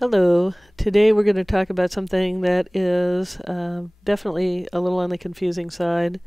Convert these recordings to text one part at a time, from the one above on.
Hello. Today we're going to talk about something that is uh, definitely a little on the confusing side.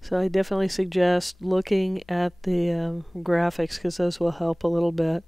So I definitely suggest looking at the um, graphics because those will help a little bit.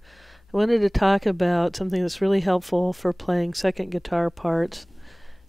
I wanted to talk about something that's really helpful for playing second guitar parts,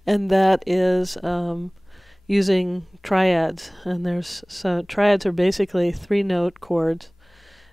and that is um, using triads. And there's so triads are basically three note chords,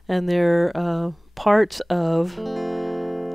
and they're uh, parts of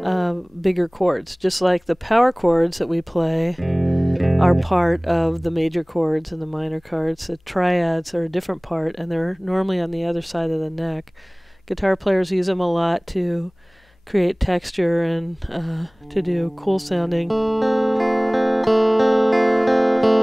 uh, bigger chords, just like the power chords that we play are part of the major chords and the minor chords. The triads are a different part, and they're normally on the other side of the neck. Guitar players use them a lot to create texture and uh, to do cool sounding,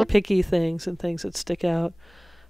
picky things and things that stick out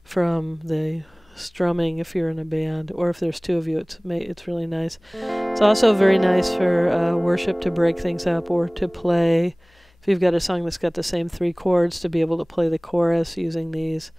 from the strumming if you're in a band, or if there's two of you, it's it's really nice. It's also very nice for uh, worship to break things up or to play. If you've got a song that's got the same three chords, to be able to play the chorus using these,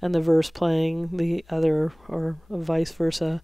and the verse playing the other, or vice versa.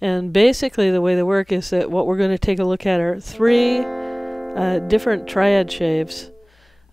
And basically, the way they work is that what we're going to take a look at are three uh, different triad shapes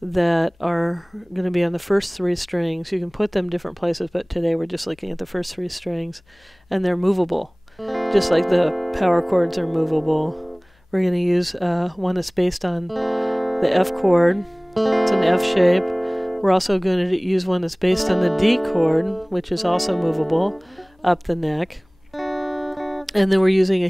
that are going to be on the first three strings. You can put them different places, but today we're just looking at the first three strings, and they're movable, just like the power chords are movable. We're going to use uh, one that's based on the F chord. It's an F shape. We're also going to use one that's based on the D chord, which is also movable, up the neck. And then we're using a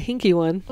hinky one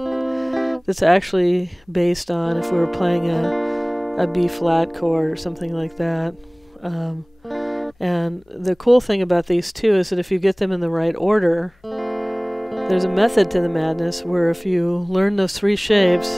that's actually based on if we were playing a a B flat chord or something like that. Um, and the cool thing about these two is that if you get them in the right order, there's a method to the madness where if you learn those three shapes,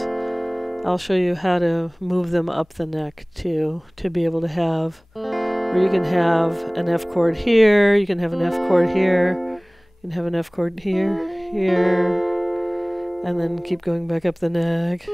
I'll show you how to move them up the neck too, to be able to have, where you can have an F chord here, you can have an F chord here, you can have an F chord here, here, and then keep going back up the neck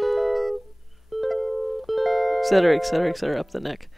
etc., etc., etc., up the neck.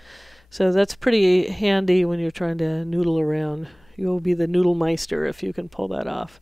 So that's pretty handy when you're trying to noodle around. You'll be the noodle meister if you can pull that off.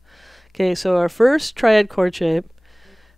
Okay, so our first triad chord shape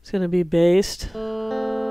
is going to be based on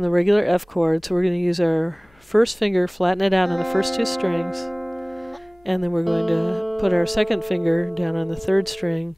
the regular F chord. So we're going to use our first finger, flatten it out on the first two strings, and then we're going to put our second finger down on the third string,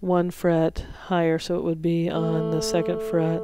one fret higher, so it would be on the second fret.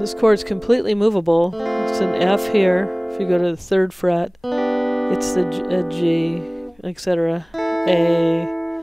This chord's completely movable. It's an F here. If you go to the third fret, it's the G, etc. A,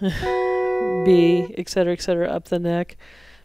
B, etc., etc., up the neck.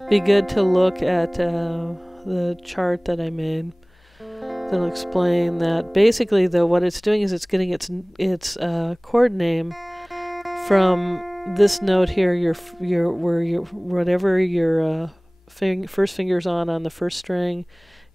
Be good to look at uh, the chart that I made. That'll explain that. Basically, though, what it's doing is it's getting its its uh, chord name from this note here. Your your where your whatever your uh, fing first fingers on on the first string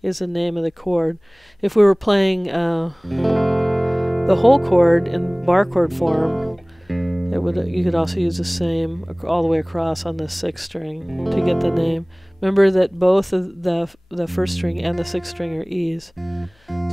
is the name of the chord. If we were playing uh, the whole chord in bar chord form, it would you could also use the same all the way across on the sixth string to get the name. Remember that both the the first string and the sixth string are E's.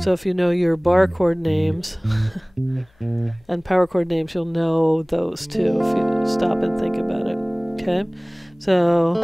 So if you know your bar chord names and power chord names, you'll know those too if you stop and think about it. Okay, so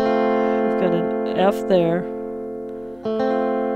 F there.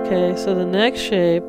Okay, so the next shape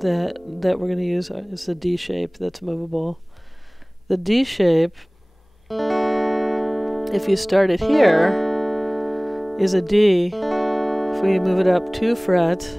that that we're going to use is the D shape that's movable. The D shape, if you start it here, is a D. If we move it up two frets,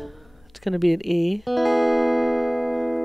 it's going to be an E.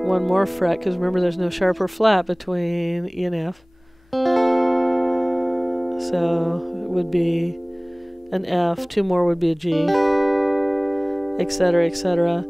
One more fret, because remember there's no sharp or flat between E and F. So it would be an F, two more would be a G, etc., etc.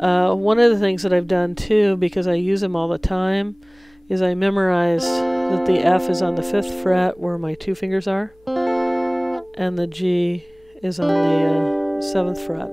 Uh, one of the things that I've done too, because I use them all the time, is I memorized that the F is on the fifth fret where my two fingers are, and the G is on the uh, seventh fret.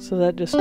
So that just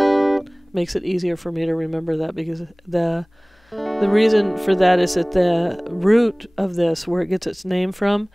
makes it easier for me to remember that because the the reason for that is that the root of this, where it gets its name from,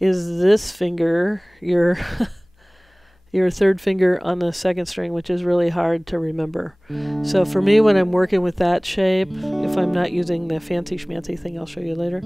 is this finger, your your third finger on the second string, which is really hard to remember. So for me, when I'm working with that shape, if I'm not using the fancy schmancy thing I'll show you later,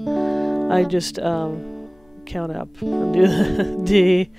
I just um, count up and do the D,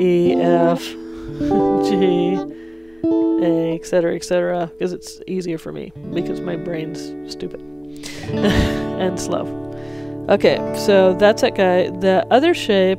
E, F, G, A, etc., etc., because it's easier for me because my brain's stupid and slow. Okay, so that's that guy. The other shape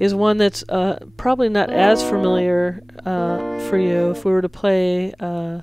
is one that's uh, probably not as familiar uh, for you. If we were to play uh,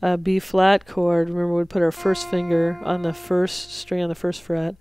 a B flat chord, remember we'd put our first finger on the first string on the first fret.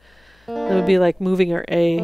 That would be like moving our A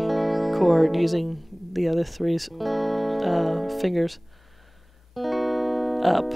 chord using the other three uh, fingers up.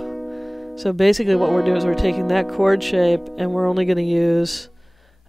So basically, what we're doing is we're taking that chord shape and we're only going to use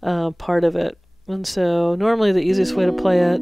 uh, part of it. And so normally the easiest way to play it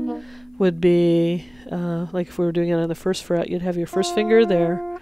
would be uh, like if we were doing it on the first fret, you'd have your first finger there,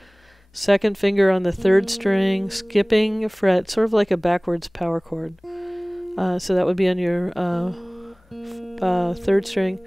second finger on the third string, skipping a fret, sort of like a backwards power chord. Uh, so that would be on your uh, uh third string.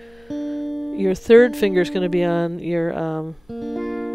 Your third finger is going to be on your um,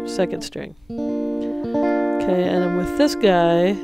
second string. Okay, and with this guy,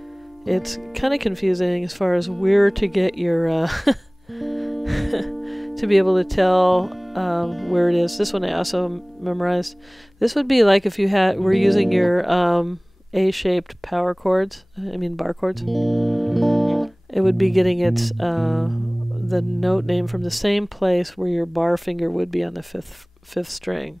it's kind of confusing as far as where to get your uh, to be able to tell um, where it is. This one I also memorized. This would be like if you had were using your um, A-shaped power chords. I mean bar chords. It would be getting its uh, the note name from the same place where your bar finger would be on the fifth fifth string,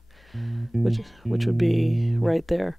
which which would be right there.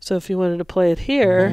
So if you wanted to play it here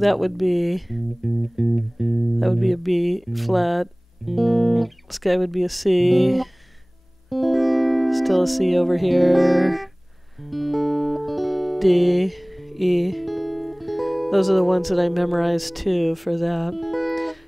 that would be that would be a B flat. This guy would be a C. Still a C over here. D, E. Those are the ones that I memorized too for that.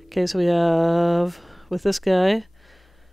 Okay, so we have with this guy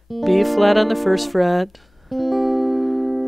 B flat on the first fret,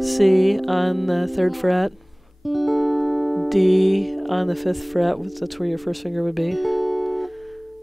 C on the third fret, D on the fifth fret, that's where your first finger would be.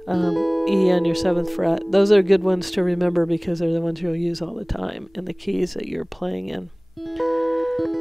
Um, e on your seventh fret. Those are good ones to remember because they're the ones you'll use all the time in the keys that you're playing in.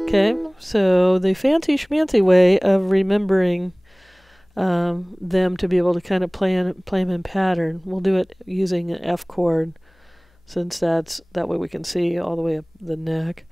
Okay, so the fancy schmancy way of remembering um, them to be able to kind of play in, play them in pattern. We'll do it using an F chord, since that's that way we can see all the way up the neck.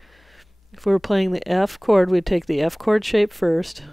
If we were playing the F chord, we'd take the F chord shape first.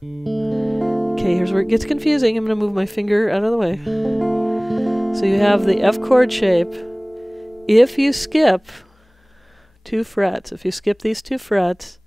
Okay, here's where it gets confusing. I'm going to move my finger out of the way. So you have the F chord shape. If you skip two frets, if you skip these two frets,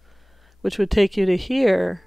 which would take you to here,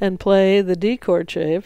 and play the D chord shape,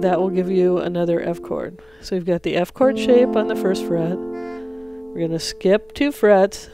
that will give you another F chord. So you've got the F chord shape on the first fret. We're going to skip two frets,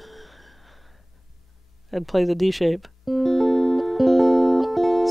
and play the D shape.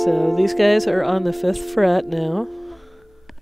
So these guys are on the fifth fret now.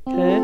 Okay.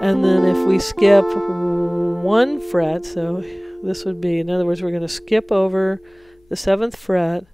And then if we skip one fret, so this would be, in other words, we're going to skip over the seventh fret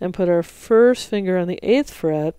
and put our first finger on the eighth fret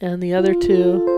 and the other two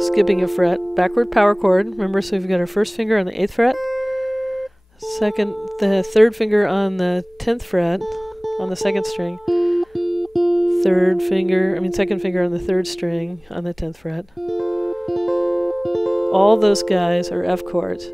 skipping a fret, backward power chord. Remember, so we've got our first finger on the eighth fret second, the third finger on the 10th fret on the second string, third finger, I mean second finger on the third string on the 10th fret. All those guys are F chords.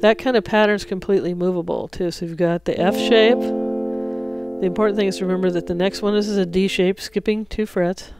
That kind of pattern is completely movable too. So you've got the F shape. The important thing is to remember that the next one is a D shape, skipping two frets.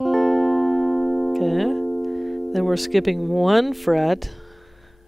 Okay. Then we're skipping one fret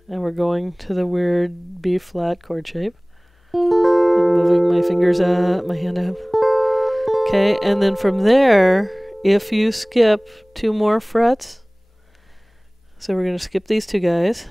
and we're going to the weird B flat chord shape. I'm moving my fingers up, my hand up. Okay, and then from there, if you skip two more frets, so we're going to skip these two guys,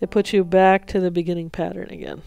it puts you back to the beginning pattern again.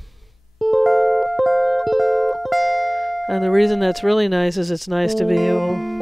And the reason that's really nice is it's nice to be able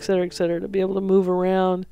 etc., etc., to be able to move around.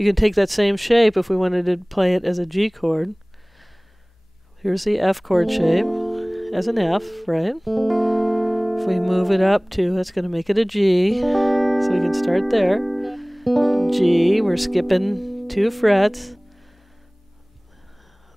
You can take that same shape if we wanted to play it as a G chord. Here's the F chord shape as an F, right? If we move it up to, that's going to make it a G. So we can start there. G, we're skipping two frets.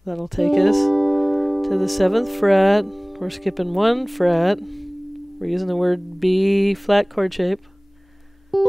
That'll take us to the seventh fret. We're skipping one fret. We're using the word B flat chord shape. There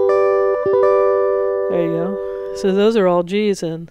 you go. So those are all G's, and